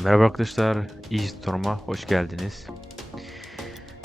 Merhaba arkadaşlar, Eastorm'a hoş geldiniz.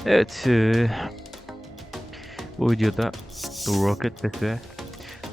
Evet, eee, bu videoda Rocket Pass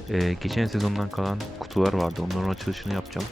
eee, geçen sezondan kalan kutular vardı. Onların açılışını yapacağım.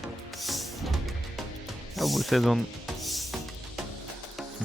Ya bu sezon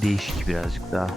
değişik birazcık daha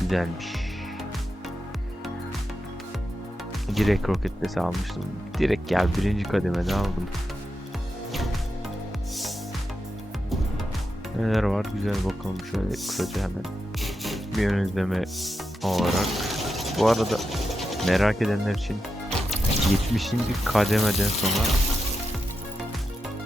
güzelmiş. Direkt Rocket Pass'i almıştım. Direkt gel birinci kademede aldım. Neler var güzel bakalım şöyle kısaca hemen bir ön izleme olarak. Bu arada merak edenler için 70. kademeden sonra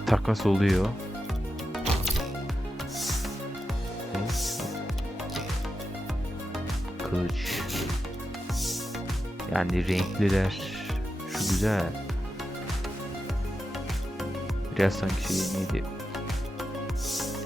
takas oluyor. Kılıç. Yani renkliler. Şu güzel. Biraz sanki şey neydi?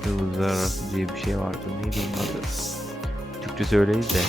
Yıldızlar arası diye bir şey vardı. Neydi onun adı? Türkçesi öyleyiz de.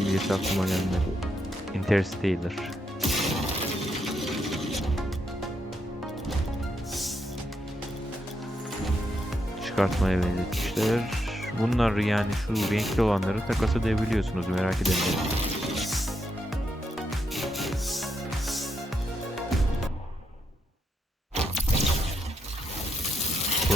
İngilizce aklıma gelmedi. Interstellar. Çıkartmaya benzetmişler. Bunlar yani şu renkli olanları takas edebiliyorsunuz merak edenler.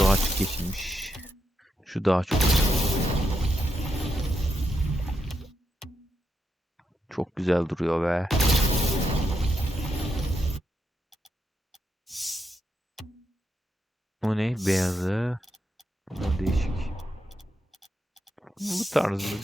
Bu açık geçilmiş. Şu daha çok. Çok güzel duruyor be. Bu ne? Beyazı. Bu da değişik. Bu tarzı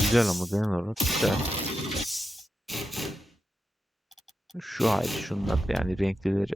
güzel ama genel olarak güzel. Şu hariç şunlar yani renklileri.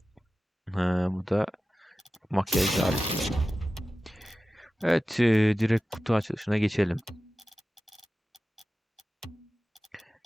Ha, bu da makyaj haricinde. Evet, e, direkt kutu açılışına geçelim.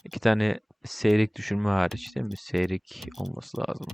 İki tane seyrek düşürme hariç değil mi? Seyrek olması lazım.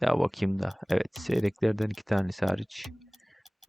Daha bakayım da. Evet, seyreklerden iki tanesi hariç.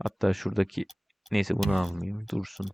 Hatta şuradaki neyse bunu almayayım. Dursun.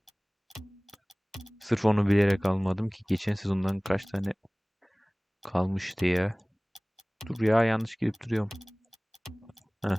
Sırf onu bilerek almadım ki geçen sezondan kaç tane kalmış diye. Dur ya yanlış girip duruyorum. Heh.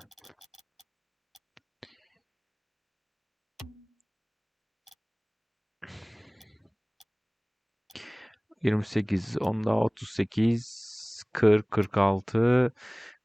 Yirmi sekiz, onda otuz sekiz, kırk, kırk altı,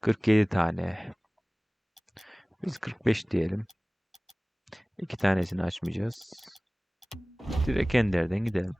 kırk yedi tane. Biz kırk beş diyelim. İki tanesini açmayacağız. Direkt Ender'den gidelim.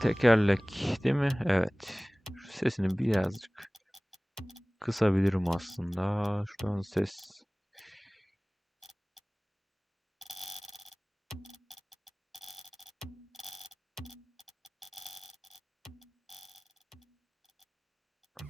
Tekerlek değil mi? Evet. Sesini birazcık kısabilirim aslında. Şuradan ses.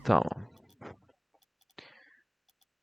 Tamam.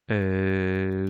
Ee,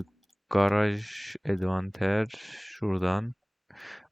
garaj advanter şuradan.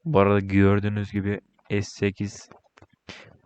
Bu arada gördüğünüz gibi S8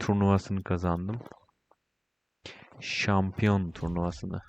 turnuvasını kazandım. Şampiyon turnuvasını.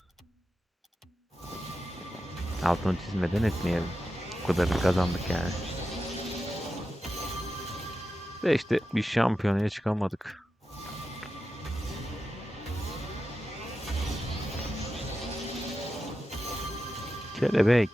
Altını çizmeden etmeyelim. O kadarını kazandık yani. Ve işte bir şampiyonaya çıkamadık. Kelebek.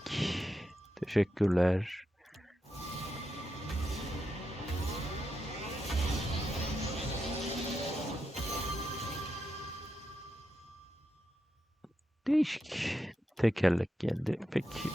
Teşekkürler. Değişik tekerlek geldi. Peki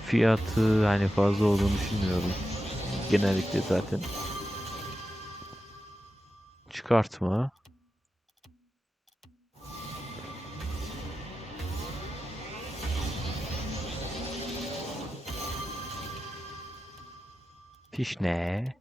fiyatı hani fazla olduğunu düşünmüyorum. Genellikle zaten çıkartma. Fiş ne?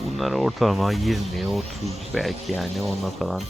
Bunlar ortalama 20, 30 belki yani ona falan.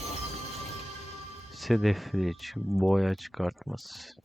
Sedefli hiç boya çıkartması.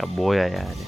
Ya boya yani.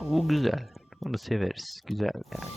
Bu güzel. Bunu severiz. Güzel yani.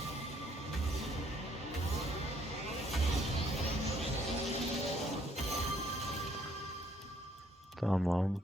Tamam.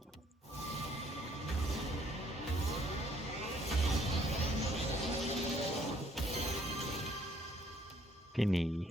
Penny.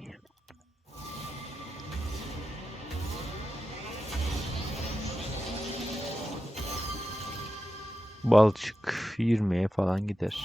Balçık 20'ye falan gider.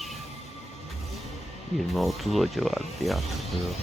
20-30 o civarı diye hatırlıyorum.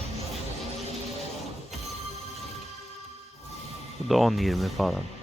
Bu da 10-20 falan.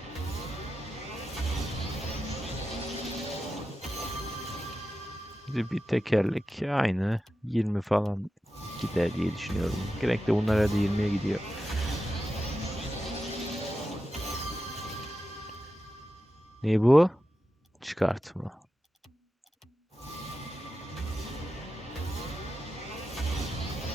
Bir tekerlek aynı 20 falan gider diye düşünüyorum. Genellikle bunlar hadi 20'ye gidiyor. Ne bu? Çıkartma.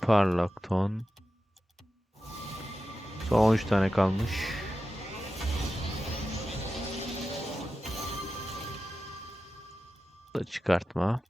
Parlak ton. Son 13 tane kalmış. Da çıkartma.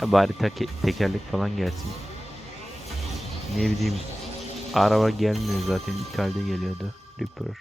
Ya bari teke- tekerlek falan gelsin. Ne bileyim. Araba gelmiyor zaten. İthalde geliyordu. Reaper.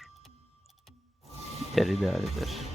Gider idare eder.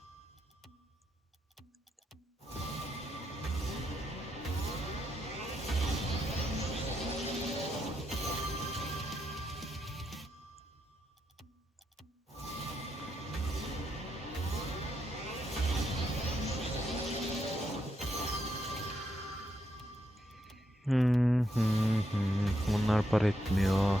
Bunlar para etmiyor.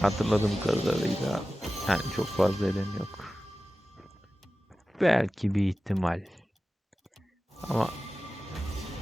Hatırladığım kadarıyla yani çok fazla elen yok. Belki bir ihtimal. Ama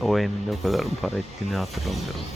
o eminde o kadar para ettiğini hatırlamıyorum.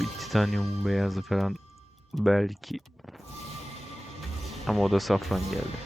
Bir titanyum beyazı falan belki. Ama o da safran geldi.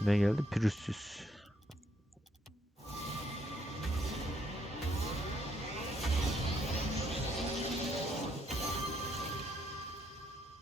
Ne geldi? Pürüzsüz.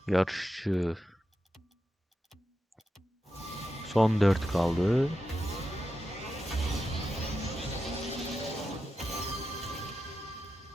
Yarışçı. Son 4 kaldı.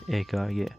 EKG.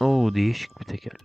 Oo değişik bir tekerlek.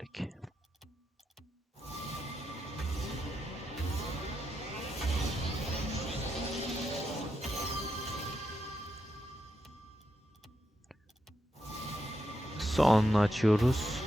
Sonunu açıyoruz.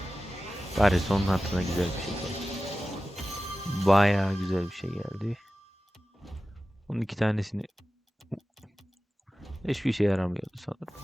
Bari sonun hatırına güzel bir şey geldi. Bayağı güzel bir şey geldi. Onun iki tanesini hiçbir işe yaramıyordu sanırım.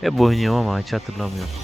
Hep oynuyorum ama hiç hatırlamıyorum.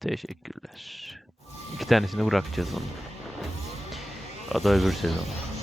Teşekkürler. İki tanesini bırakacağız onu. O da öbür sezon.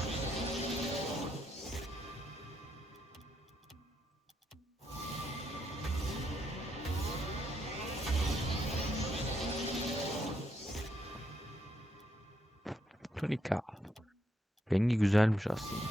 Güzelmiş aslında.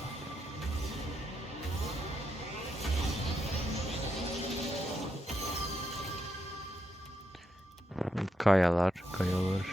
Kayalar, kayalar.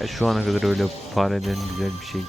Ya şu ana kadar öyle pareden güzel bir şey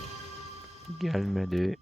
gelmedi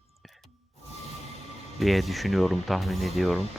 diye düşünüyorum, tahmin ediyorum.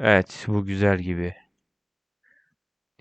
Evet, bu güzel gibi.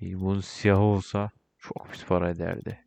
Değil, bunun siyahı olsa çok pis para ederdi.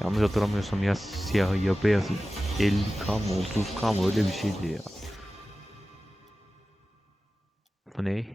Yanlış hatırlamıyorsam ya siyahı ya beyazı 50k mı 30k mı öyle bir şeydi ya. Bu ne?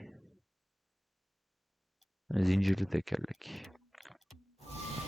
Zincirli tekerlek.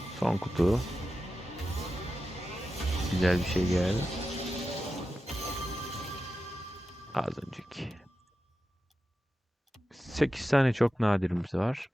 Son kutu. Güzel bir şey geldi. Az önceki. 8 tane çok nadirimiz var.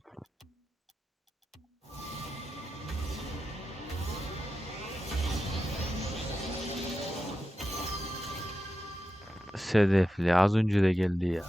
Sedefli az önce de geldi ya.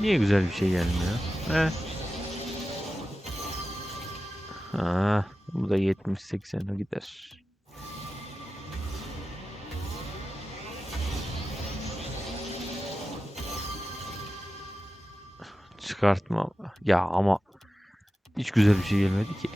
Niye güzel bir şey gelmiyor? He? Ha, bu da 70-80'e gider. Çıkartma. Ya ama hiç güzel bir şey gelmedi ki.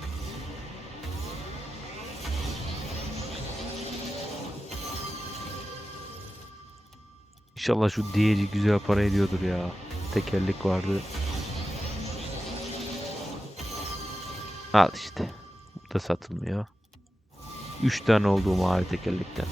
İnşallah şu diyeci güzel para ediyordur ya. Tekerlek vardı. Al işte. Bu da satılmıyor. 3 tane oldu mavi tekerlekten.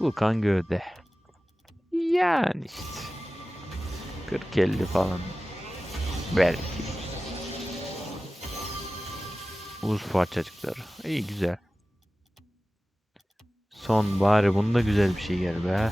Vulkan gövde. Yani işte. 40-50 falan. Belki. Buz parçacıkları. İyi güzel. Son bari bunda güzel bir şey gel be.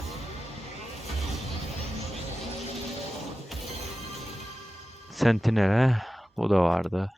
Sentinel'e bu da vardı.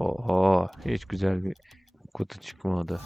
Oho hiç güzel bir kutu çıkmadı.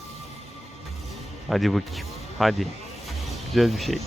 Hadi bakayım. Hadi. Güzel bir şey.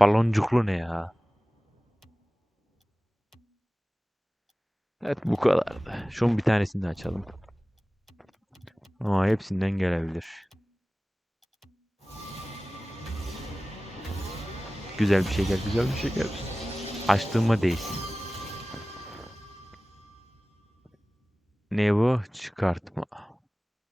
Baloncuklu ne ya? Evet bu kadardı. Şunun bir tanesini de açalım. Ama hepsinden gelebilir. Güzel bir şey gel, güzel bir şey gel. Açtığıma değsin. Ne bu? Çıkartma.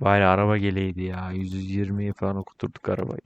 Bari araba geleydi ya. 120'ye falan okuturduk arabayı.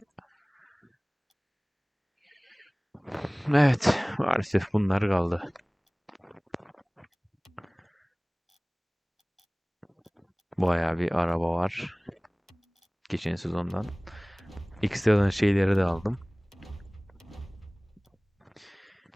Evet. Maalesef bunlar kaldı. Bayağı bir araba var. Geçen sezondan. Ekstradan şeyleri de aldım.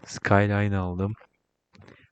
Skyline aldım.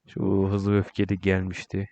Şu hızlı öfkeli gelmişti.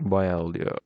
Bayağı oluyor.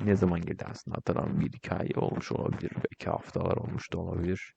Ne zaman geldi aslında hatırlamıyorum. Bir iki ay olmuş olabilir. Belki haftalar olmuş da olabilir.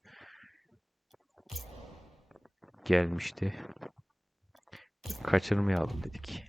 Gelmişti. Kaçırmayalım dedik.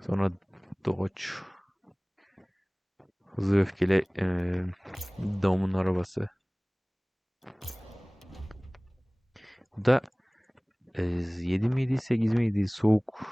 Sonra Dodge. Hızlı öfkeli e, Dom'un arabası. Bu da e, 7 miydi 8 miydi soğuk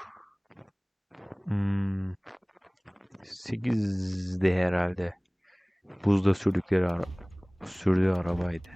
hmm, 8'de herhalde buzda sürdükleri ara sürdüğü arabaydı.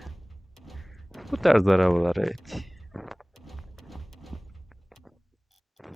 Bu tarz arabalar evet.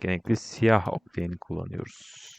Genellikle siyah okteni kullanıyoruz.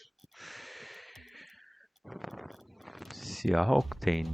Siyah okten.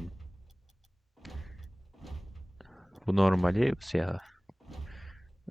Bu normali siyah.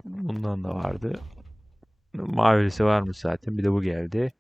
Bundan da vardı. Mavisi varmış zaten. Bir de bu geldi.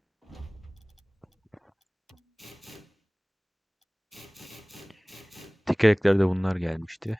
Tekerleklerde bunlar gelmişti.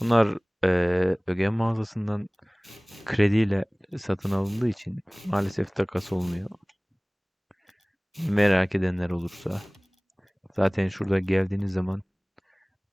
Bunlar eee ögen mağazasından krediyle satın alındığı için maalesef takas olmuyor. Merak edenler olursa zaten şurada geldiğiniz zaman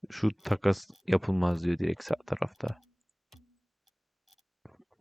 şu takas yapılmaz diyor direkt sağ tarafta.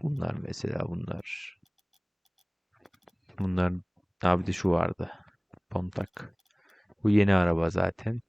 Bunlar mesela bunlar. Bunlar abi de şu vardı. Pontiac. Bu yeni araba zaten.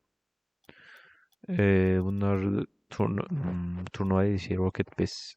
Ee, bunlar turnu hmm, turnuva şey Rocket Pass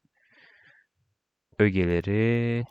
ögeleri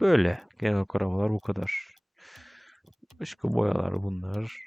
böyle. Genel olarak arabalar bu kadar. Başka boyalar bunlar.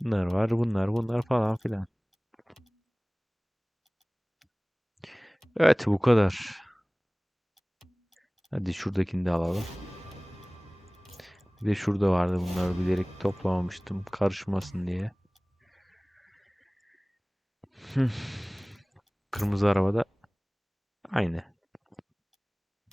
Bunlar var, bunlar, bunlar falan filan. Evet bu kadar. Hadi şuradakini de alalım. Bir de şurada vardı bunları bilerek toplamamıştım karışmasın diye. Kırmızı arabada aynı.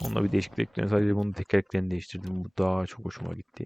Onunla bir değişiklik ekledim. Sadece bunun tekerleklerini değiştirdim. Bu daha çok hoşuma gitti.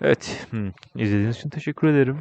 Evet. izlediğiniz için teşekkür ederim.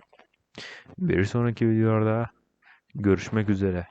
Bir sonraki videolarda görüşmek üzere.